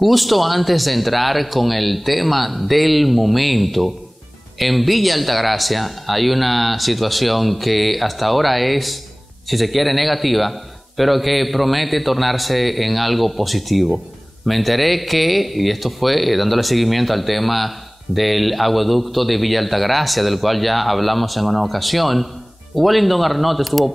Justo antes de entrar con el tema del momento, en Villa Altagracia hay una situación que hasta ahora es, si se quiere, negativa, pero que promete tornarse en algo positivo. Me enteré que, y esto fue dándole seguimiento al tema del aguaducto de Villa Altagracia, del cual ya hablamos en una ocasión, Wellington Arnott estuvo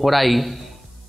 por ahí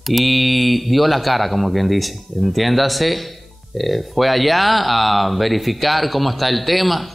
y dio la cara, como quien dice. Entiéndase, eh, fue allá a verificar cómo está el tema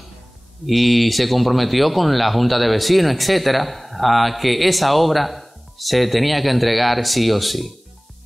y se comprometió con la Junta de Vecinos, etcétera, a que esa obra se tenía que entregar sí o sí.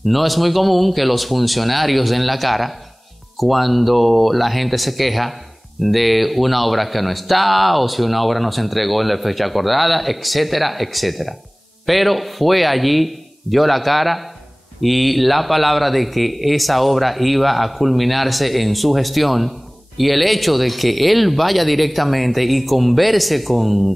No es muy común que los funcionarios den la cara cuando la gente se queja de una obra que no está o si una obra no se entregó en la fecha acordada, etcétera, etcétera. Pero fue allí, dio la cara y la palabra de que esa obra iba a culminarse en su gestión y el hecho de que él vaya directamente y converse con,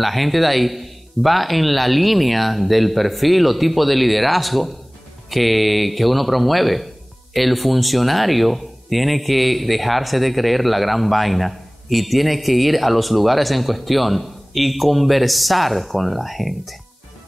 la gente de ahí va en la línea del perfil o tipo de liderazgo que, que uno promueve. El funcionario tiene que dejarse de creer la gran vaina y tiene que ir a los lugares en cuestión y conversar con la gente.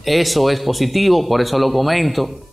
Eso es positivo, por eso lo comento.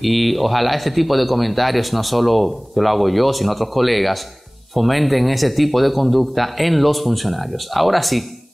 Y ojalá este tipo de comentarios, no solo que lo hago yo, sino otros colegas, fomenten ese tipo de conducta en los funcionarios. Ahora sí,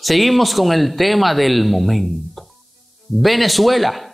seguimos con el tema del momento. Venezuela.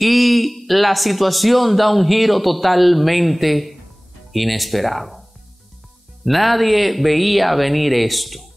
Y la situación da un giro totalmente inesperado. Nadie veía venir esto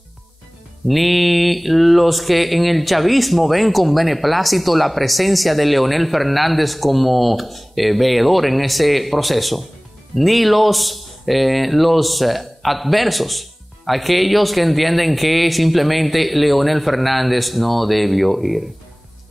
ni los que en el chavismo ven con beneplácito la presencia de Leonel Fernández como eh, veedor en ese proceso, ni los, eh, los eh, adversos, aquellos que entienden que simplemente Leonel Fernández no debió ir.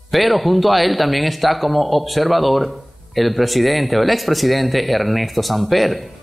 Pero junto a él también está como observador el presidente o el expresidente Ernesto Samper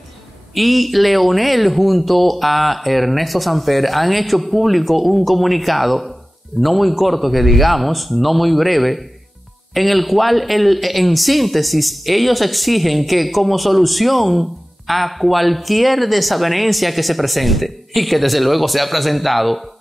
y Leonel junto a Ernesto Samper han hecho público un comunicado, no muy corto que digamos, no muy breve, en el cual en síntesis ellos exigen que como solución a cualquier desavenencia que se presente y que desde luego se ha presentado,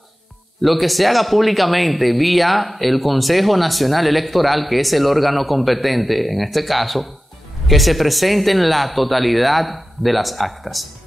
lo que se haga públicamente vía el Consejo Nacional Electoral, que es el órgano competente en este caso, que se presenten la totalidad de las actas.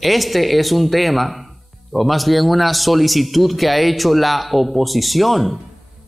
Este es un tema, o más bien una solicitud que ha hecho la oposición,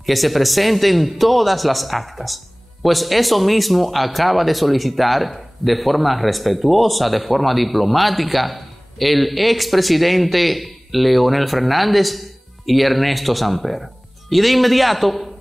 que se presenten todas las actas. Pues eso mismo acaba de solicitar de forma respetuosa, de forma diplomática, el expresidente Leonel Fernández y Ernesto Samper. Y de inmediato,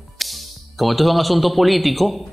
como esto es un asunto político,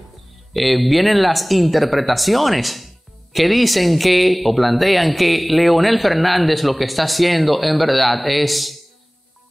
eh, vienen las interpretaciones que dicen que o plantean que Leonel Fernández lo que está haciendo en verdad es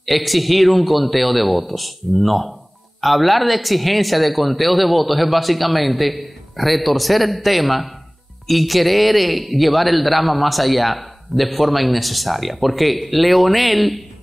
exigir un conteo de votos. No. Hablar de exigencia de conteos de votos es básicamente retorcer el tema y querer eh, llevar el drama más allá de forma innecesaria. Porque Leonel,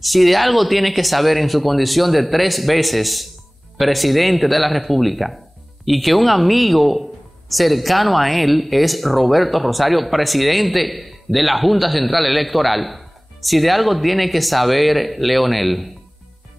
si de algo tiene que saber en su condición de tres veces presidente de la República, y que un amigo cercano a él es Roberto Rosario, presidente de la Junta Central Electoral, si de algo tiene que saber Leonel,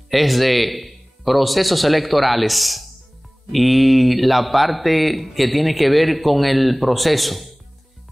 es de procesos electorales y la parte que tiene que ver con el proceso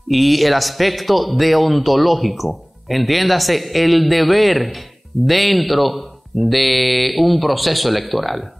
y el aspecto deontológico, entiéndase el deber dentro de un proceso electoral.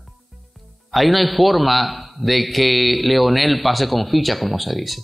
Ahí no hay forma de que Leonel pase con ficha, como se dice.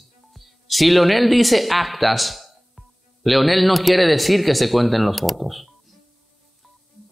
Si Leonel dice actas, Leonel no quiere decir que se cuenten los votos.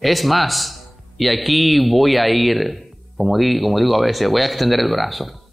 Es más, y aquí voy a ir, como digo, como digo a veces, voy a extender el brazo.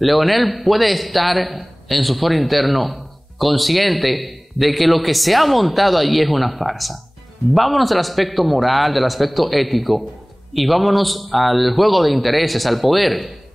Leonel puede estar en su foro interno consciente de que lo que se ha montado allí es una farsa. Vámonos del aspecto moral, del aspecto ético y vámonos al juego de intereses, al poder.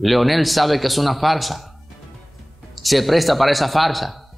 Leonel sabe que es una farsa. Se presta para esa farsa.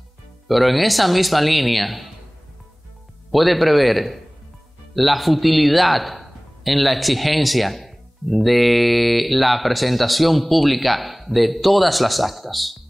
Pero en esa misma línea puede prever la futilidad en la exigencia de la presentación pública de todas las actas.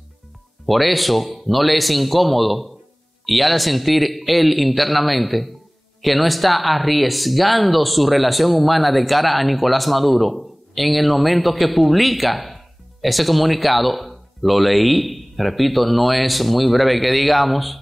Por eso no le es incómodo y ha de sentir él internamente que no está arriesgando su relación humana de cara a Nicolás Maduro en el momento que publica ese comunicado. Lo leí, repito, no es muy breve que digamos,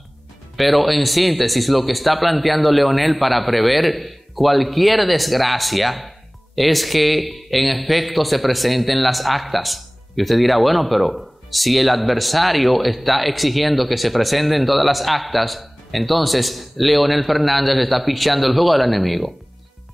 pero en síntesis lo que está planteando Leonel para prever cualquier desgracia es que en efecto se presenten las actas. Y usted dirá, bueno, pero si el adversario está exigiendo que se presenten todas las actas, entonces, Leonel Fernández le está pichando el juego al enemigo.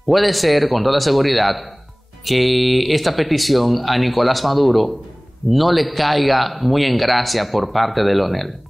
Puede ser, con toda seguridad, que esta petición a Nicolás Maduro no le caiga muy en gracia por parte de Leonel.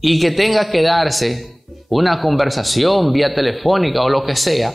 Y que tenga que darse una conversación vía telefónica o lo que sea,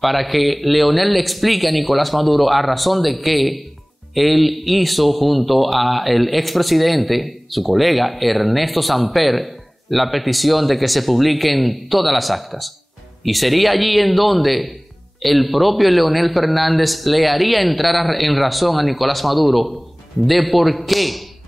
para que Leonel le explique a Nicolás Maduro a razón de que él hizo junto a el expresidente, su colega Ernesto Samper, la petición de que se publiquen todas las actas. Y sería allí en donde el propio Leonel Fernández le haría entrar en razón a Nicolás Maduro de por qué,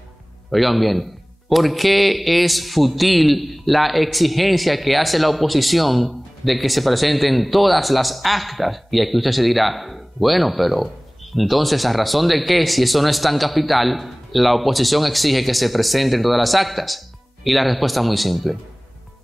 oigan bien, por qué es fútil la exigencia que hace la oposición de que se presenten todas las actas. Y aquí usted se dirá, bueno, pero entonces a razón de qué, si eso no es tan capital, la oposición exige que se presenten todas las actas. Y la respuesta es muy simple.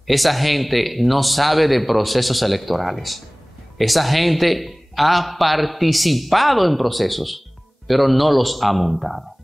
Esa gente no sabe de procesos electorales. Esa gente ha participado en procesos, pero no los ha montado.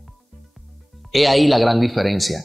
He ahí la gran diferencia.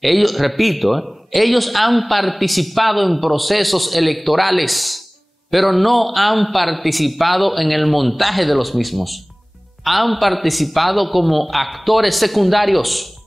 Ellos, repito, ¿eh? ellos han participado en procesos electorales, pero no han participado en el montaje de los mismos. Han participado como actores secundarios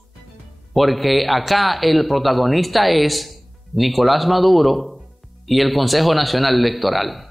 porque acá el protagonista es Nicolás Maduro y el Consejo Nacional Electoral.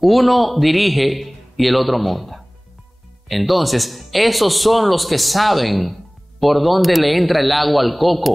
Uno dirige y el otro monta. Entonces, esos son los que saben por dónde le entra el agua al coco.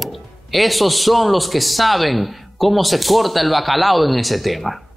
Esos son los que saben cómo se corta el bacalao en ese tema.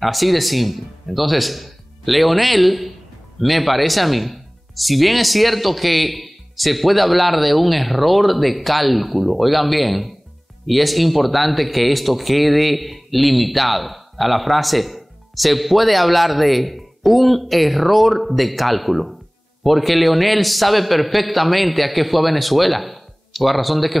Así de simple. Entonces, Leonel, me parece a mí, si bien es cierto que se puede hablar de un error de cálculo. Oigan bien, y es importante que esto quede limitado a la frase, se puede hablar de un error de cálculo, porque Leonel sabe perfectamente a qué fue a Venezuela, o a razón de qué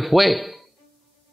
fue.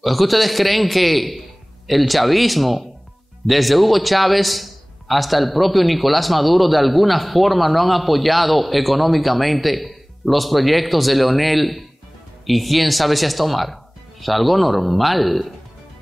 ¿O es que ustedes creen que el chavismo, desde Hugo Chávez hasta el propio Nicolás Maduro, de alguna forma no han apoyado económicamente los proyectos de Leonel y quién sabe si es tomar. Es algo normal,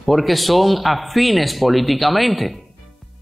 porque son afines políticamente.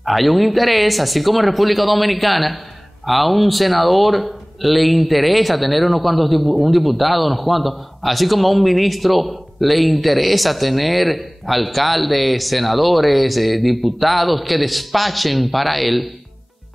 Hay un interés, así como en República Dominicana, a un senador le interesa tener unos cuantos, un diputado, unos cuantos, así como a un ministro le interesa tener alcaldes, senadores, eh, diputados que despachen para él.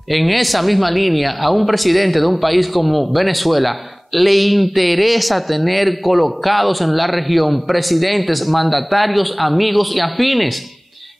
En esa misma línea, a un presidente de un país como Venezuela le interesa tener colocados en la región presidentes, mandatarios, amigos y afines.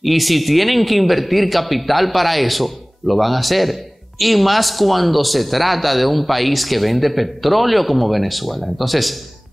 Y si tienen que invertir capital para eso, lo van a hacer. Y más cuando se trata de un país que vende petróleo como Venezuela. Entonces,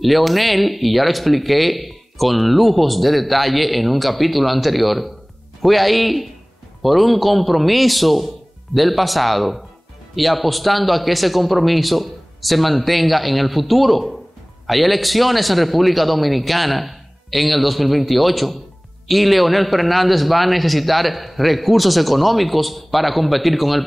Leonel, y ya lo expliqué con lujos de detalle en un capítulo anterior, fue ahí por un compromiso del pasado y apostando a que ese compromiso se mantenga en el futuro. Hay elecciones en República Dominicana en el 2028 y Leonel Fernández va a necesitar recursos económicos para competir con el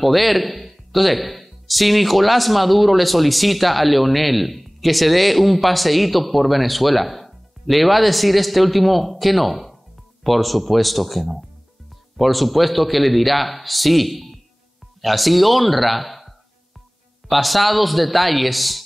poder. Entonces, si Nicolás Maduro le solicita a Leonel que se dé un paseíto por Venezuela, ¿le va a decir este último que no? Por supuesto que no. Por supuesto que le dirá sí. Así honra pasados detalles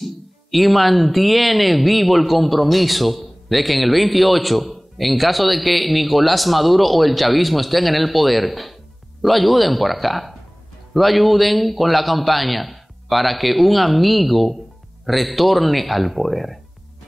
y mantiene vivo el compromiso de que en el 28, en caso de que Nicolás Maduro o el chavismo estén en el poder, lo ayuden por acá, lo ayuden con la campaña para que un amigo retorne al poder.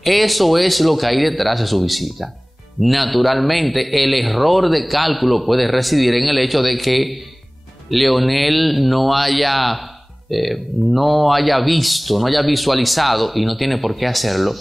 Eso es lo que hay detrás de su visita. Naturalmente, el error de cálculo puede residir en el hecho de que Leonel no haya eh, no haya visto, no haya visualizado, y no tiene por qué hacerlo,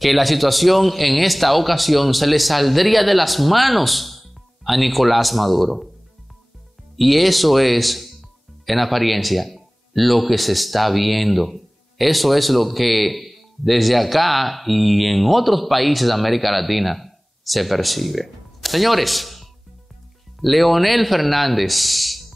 que la situación en esta ocasión se le saldría de las manos a Nicolás Maduro. Y eso es, en apariencia, lo que se está viendo. Eso es lo que desde acá y en otros países de América Latina se percibe. Señores, Leonel Fernández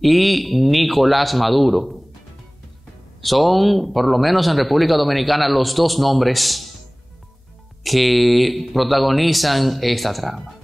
y Nicolás Maduro son, por lo menos en República Dominicana, los dos nombres que protagonizan esta trama.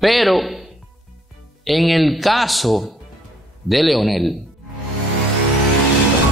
Pero en el caso de Leonel,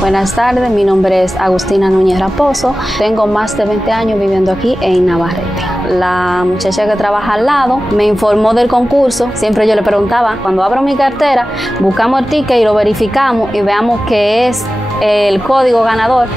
Buenas tardes, mi nombre es Agustina Núñez Raposo, tengo más de 20 años viviendo aquí en Navarrete. La muchacha que trabaja al lado me informó del concurso, siempre yo le preguntaba, cuando abro mi cartera, buscamos el ticket y lo verificamos y veamos que es el código ganador,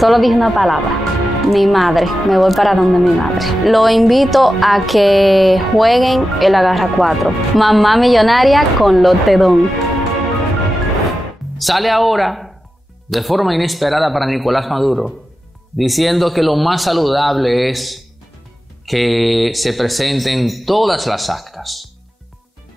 solo dije una palabra, mi madre, me voy para donde mi madre. Lo invito a que jueguen el Agarra 4, Mamá Millonaria con Lotedón. Sale ahora de forma inesperada para Nicolás Maduro, diciendo que lo más saludable es que se presenten todas las actas.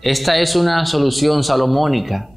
Esta es una solución salomónica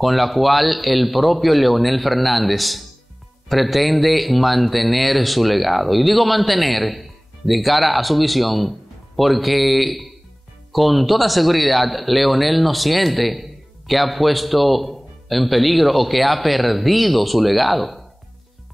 con la cual el propio Leonel Fernández pretende mantener su legado. Y digo mantener de cara a su visión porque con toda seguridad Leonel no siente que ha puesto en peligro o que ha perdido su legado.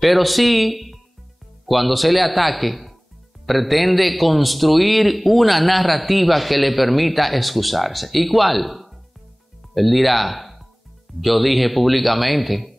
Pero sí, cuando se le ataque, pretende construir una narrativa que le permita excusarse. ¿Y cuál? Él dirá, yo dije públicamente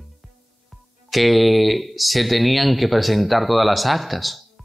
que se tenían que presentar todas las actas.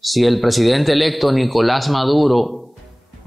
Si el presidente electo Nicolás Maduro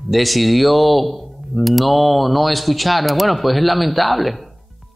decidió no, no escucharme, bueno, pues es lamentable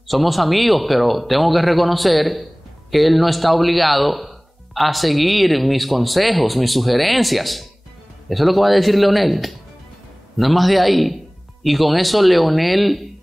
somos amigos, pero tengo que reconocer que él no está obligado a seguir mis consejos, mis sugerencias. Eso es lo que va a decir Leonel. No es más de ahí. Y con eso Leonel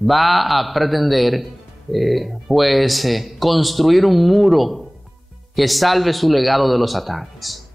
va a pretender, eh, pues, eh, construir un muro que salve su legado de los ataques.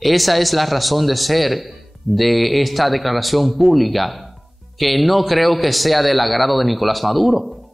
Esa es la razón de ser de esta declaración pública que no creo que sea del agrado de Nicolás Maduro.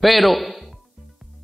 Pero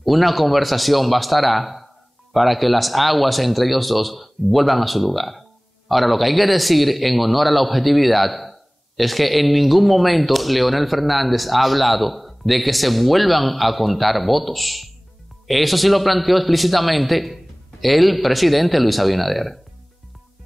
una conversación bastará para que las aguas entre ellos dos vuelvan a su lugar. Ahora, lo que hay que decir en honor a la objetividad es que en ningún momento Leonel Fernández ha hablado de que se vuelvan a contar votos. Eso sí lo planteó explícitamente el presidente Luis Abinader.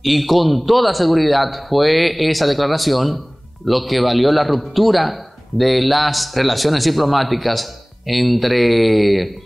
Y con toda seguridad fue esa declaración lo que valió la ruptura de las relaciones diplomáticas entre,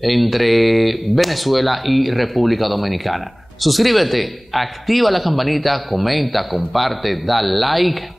entre Venezuela y República Dominicana. Suscríbete, activa la campanita, comenta, comparte, da like.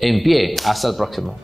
En pie, hasta el próximo.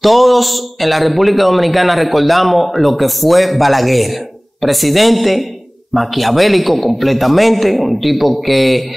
Todos en la República Dominicana recordamos lo que fue Balaguer, presidente maquiavélico completamente, un tipo que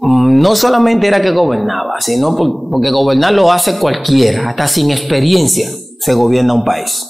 Mm, no solamente era que gobernaba, sino porque gobernar lo hace cualquiera, hasta sin experiencia se gobierna un país.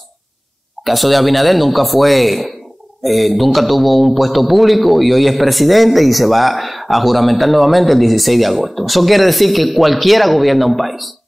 El caso de Abinader nunca fue, eh, nunca tuvo un puesto público y hoy es presidente y se va a juramentar nuevamente el 16 de agosto. Eso quiere decir que cualquiera gobierna un país.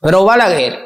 Pero Balaguer,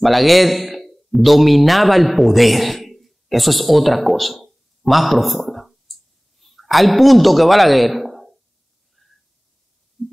Balaguer dominaba el poder. Eso es otra cosa, más profunda. Al punto que Balaguer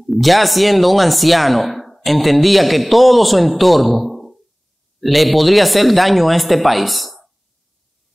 ya siendo un anciano, entendía que todo su entorno le podría hacer daño a este país.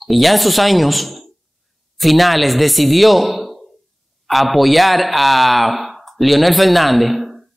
Y ya en sus años finales decidió apoyar a Leonel Fernández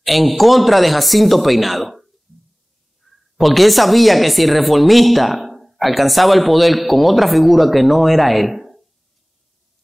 en contra de Jacinto Peinado. Porque él sabía que si el reformista alcanzaba el poder con otra figura que no era él,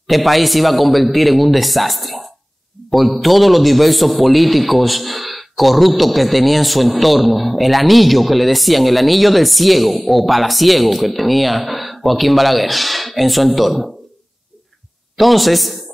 este país se iba a convertir en un desastre por todos los diversos políticos corruptos que tenía en su entorno, el anillo que le decían, el anillo del ciego o palaciego que tenía Joaquín Balaguer en su entorno. Entonces,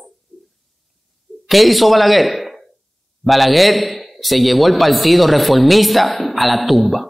¿qué hizo Balaguer? Balaguer se llevó el partido reformista a la tumba.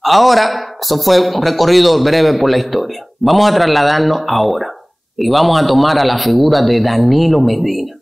Ahora, eso fue un recorrido breve por la historia. Vamos a trasladarnos ahora y vamos a tomar a la figura de Danilo Medina.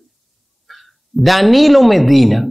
Danilo Medina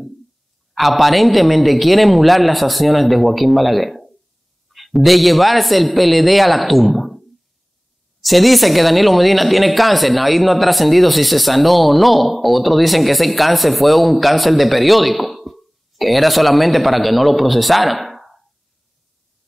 aparentemente quiere emular las acciones de Joaquín Balaguer, de llevarse el PLD a la tumba. Se dice que Danilo Medina tiene cáncer, ahí no ha trascendido si se sanó o no. Otros dicen que ese cáncer fue un cáncer de periódico, que era solamente para que no lo procesaran.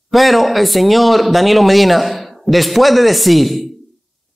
Pero el señor Danilo Medina, después de decir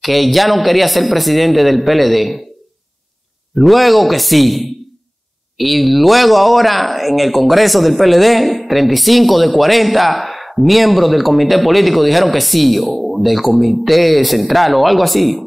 que ya no quería ser presidente del PLD, luego que sí, y luego ahora en el Congreso del PLD, 35 de 40 miembros del comité político dijeron que sí, o del comité central o algo así,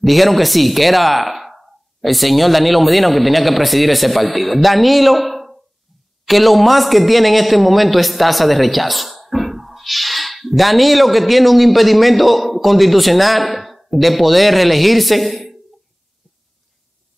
dijeron que sí, que era el señor Danilo Medina que tenía que presidir ese partido. Danilo, que lo más que tiene en este momento es tasa de rechazo. Danilo, que tiene un impedimento constitucional de poder reelegirse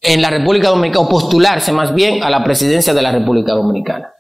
en la República Dominicana, o postularse más bien a la presidencia de la República Dominicana.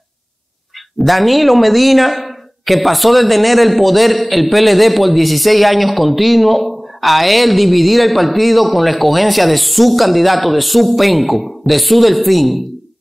Danilo Medina, que pasó de tener el poder el PLD por 16 años continuos a él dividir el partido con la escogencia de su candidato, de su penco, de su delfín,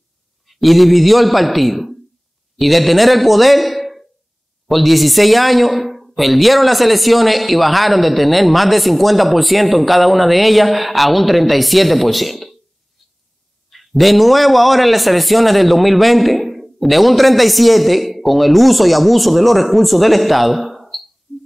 y dividió el partido. Y de tener el poder por 16 años, perdieron las elecciones y bajaron de tener más de 50% en cada una de ellas a un 37%. De nuevo ahora en las elecciones del 2020, de un 37 con el uso y abuso de los recursos del Estado,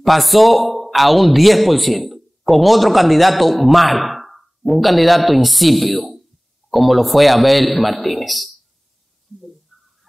pasó a un 10%, con otro candidato mal, un candidato insípido, como lo fue Abel Martínez.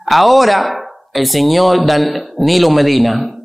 Ahora, el señor Danilo Medina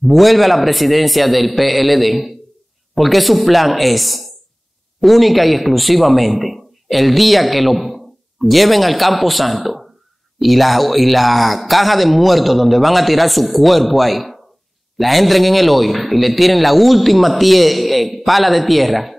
vuelve a la presidencia del PLD porque su plan es única y exclusivamente el día que lo lleven al Campo Santo y la, y la caja de muertos donde van a tirar su cuerpo ahí, la entren en el hoyo y le tiren la última eh, pala de tierra,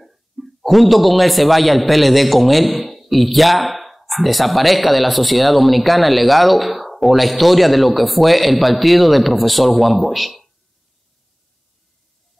junto con él se vaya el PLD con él y ya desaparezca de la sociedad dominicana el legado o la historia de lo que fue el partido del profesor Juan Bosch.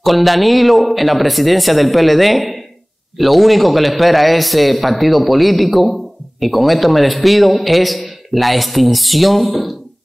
Con Danilo en la presidencia del PLD, lo único que le espera a ese partido político, y con esto me despido, es la extinción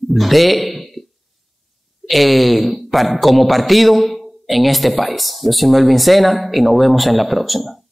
de eh, como partido en este país. Yo soy Melvin Sena y nos vemos en la próxima.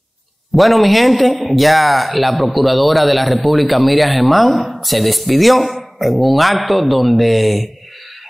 Bueno, mi gente, ya la procuradora de la República, Miriam Germán, se despidió en un acto donde eh,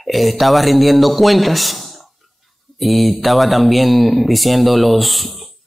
estaba rindiendo cuentas y estaba también diciendo los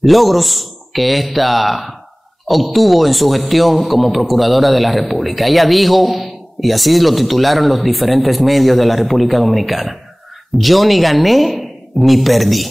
logros que esta obtuvo en su gestión como procuradora de la República. Ella dijo, y así lo titularon los diferentes medios de la República Dominicana, yo ni gané ni perdí.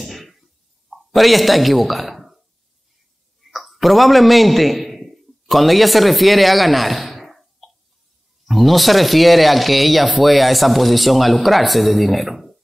Pero ella está equivocada. Probablemente, cuando ella se refiere a ganar, no se refiere a que ella fue a esa posición a lucrarse de dinero.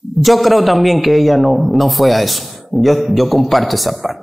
Yo creo también que ella no, no fue a eso. Yo, yo comparto esa parte.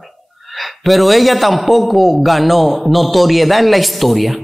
Pero ella tampoco ganó notoriedad en la historia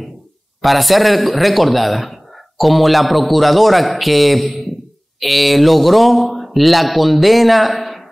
para ser recordada como la procuradora que eh, logró la condena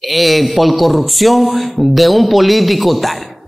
eh, por corrupción de un político tal.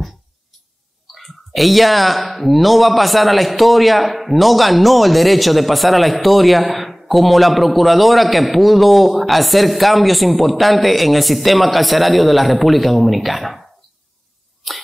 Ella no va a pasar a la historia, no ganó el derecho de pasar a la historia como la procuradora que pudo hacer cambios importantes en el sistema carcerario de la República Dominicana.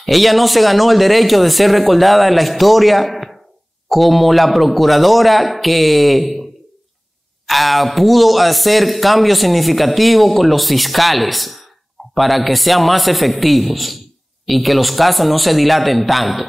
Ella no se ganó el derecho de ser recordada en la historia como la procuradora que ah, pudo hacer cambios significativos con los fiscales para que sean más efectivos y que los casos no se dilaten tanto.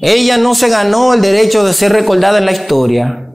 Ella no se ganó el derecho de ser recordada en la historia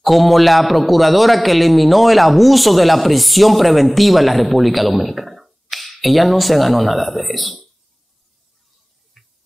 como la procuradora que eliminó el abuso de la prisión preventiva en la República Dominicana. Ella no se ganó nada de eso.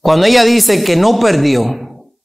Cuando ella dice que no perdió,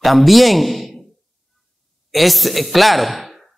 también es eh, claro,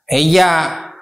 ella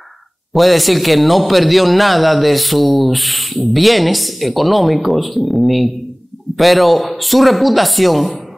puede decir que no perdió nada de sus bienes económicos, ni, pero su reputación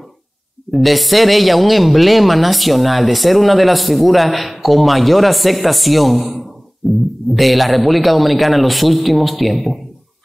de ser ella un emblema nacional, de ser una de las figuras con mayor aceptación de la República Dominicana en los últimos tiempos,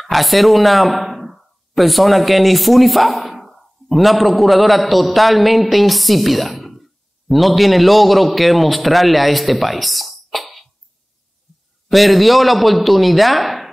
a ser una persona que ni fu ni fa, una procuradora totalmente insípida, no tiene logro que mostrarle a este país. Perdió la oportunidad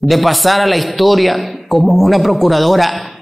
de pasar a la historia como una procuradora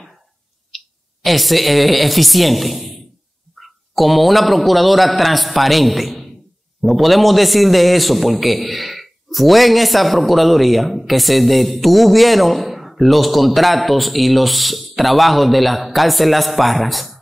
eh, eficiente, como una procuradora transparente. No podemos decir de eso porque fue en esa procuraduría que se detuvieron los contratos y los trabajos de la cárcel Las Parras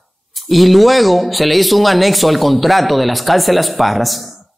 y luego se le hizo un anexo al contrato de las cárceles Parras.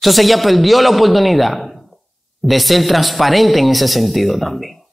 Entonces ella perdió la oportunidad de ser transparente en ese sentido también.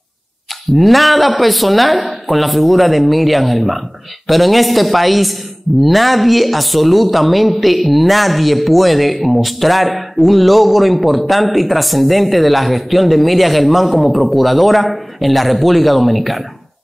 Nada personal con la figura de Miriam Germán. Pero en este país nadie, absolutamente nadie puede mostrar un logro importante y trascendente de la gestión de Miriam Germán como procuradora en la República Dominicana.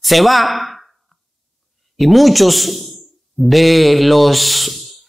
Se va y muchos de los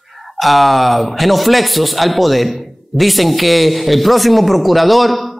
uh, genoflexos al poder dicen que el próximo procurador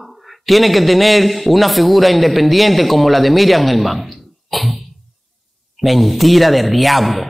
tiene que tener una figura independiente como la de Miriam Germán. Mentira del diablo.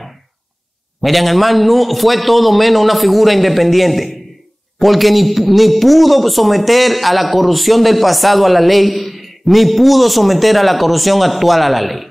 Miriam Germán no, fue todo menos una figura independiente, porque ni, ni pudo someter a la corrupción del pasado a la ley, ni pudo someter a la corrupción actual a la ley.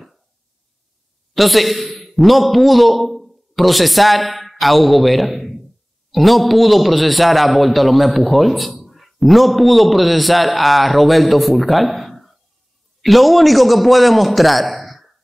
Entonces, no pudo procesar a Hugo Vera, no pudo procesar a Bartolomé Pujols, no pudo procesar a Roberto Fulcal. Lo único que puede mostrar,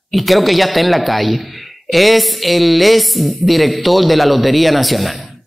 y creo que ya está en la calle, es el ex director de la Lotería Nacional,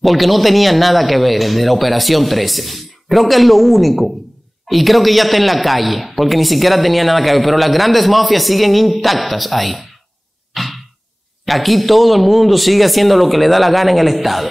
porque no tenía nada que ver de la Operación 13. Creo que es lo único. Y creo que ya está en la calle, porque ni siquiera tenía nada que ver. Pero las grandes mafias siguen intactas ahí. Aquí todo el mundo sigue haciendo lo que le da la gana en el Estado.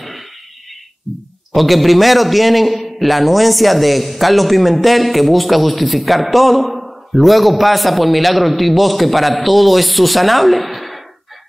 Porque primero tienen la anuencia de Carlos Pimentel, que busca justificar todo. Luego pasa por Milagro Ortiz Bosque, para todo es susanable.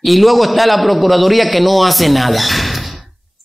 Y luego está la Procuraduría que no hace nada.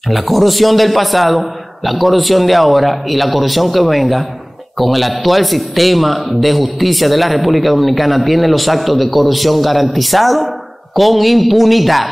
La corrupción del pasado, la corrupción de ahora y la corrupción que venga, con el actual sistema de justicia de la República Dominicana, tiene los actos de corrupción garantizados con impunidad.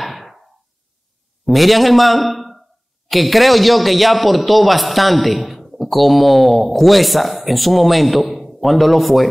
Miriam Germán que creo yo que ya aportó bastante como jueza en su momento, cuando lo fue.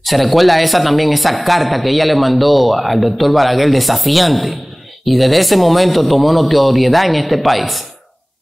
Se recuerda esa también, esa carta que ella le mandó al doctor Balaguer desafiante. Y desde ese momento tomó notoriedad en este país.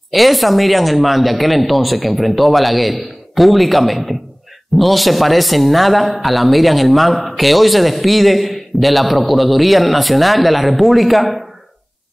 Esa Miriam Germán de aquel entonces que enfrentó a Balaguer públicamente, no se parece nada a la Miriam Germán que hoy se despide de la Procuraduría Nacional de la República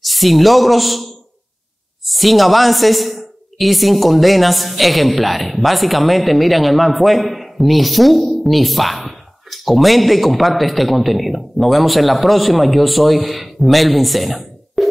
sin logros sin avances y sin condenas ejemplares. Básicamente, Miriam Hermán fue ni fu ni fa. Comente y comparte este contenido. Nos vemos en la próxima. Yo soy Melvin Sena.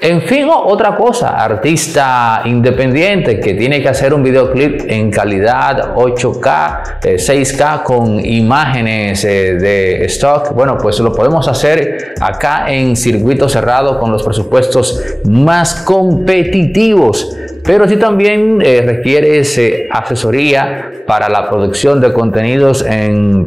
en fin, otra cosa, artista independiente que tiene que hacer un videoclip en calidad 8K, 6K eh, con imágenes eh, de stock, bueno, pues lo podemos hacer acá en circuito cerrado con los presupuestos más competitivos. Pero si también eh, requieres asesoría para la producción de contenidos en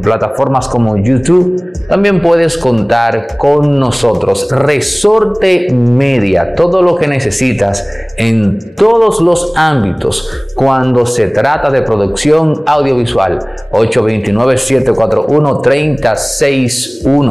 plataformas como YouTube, también puedes contar con nosotros. Resorte Media, todo lo que necesitas en todos los ámbitos cuando se trata de producción audiovisual. 829-741-3061.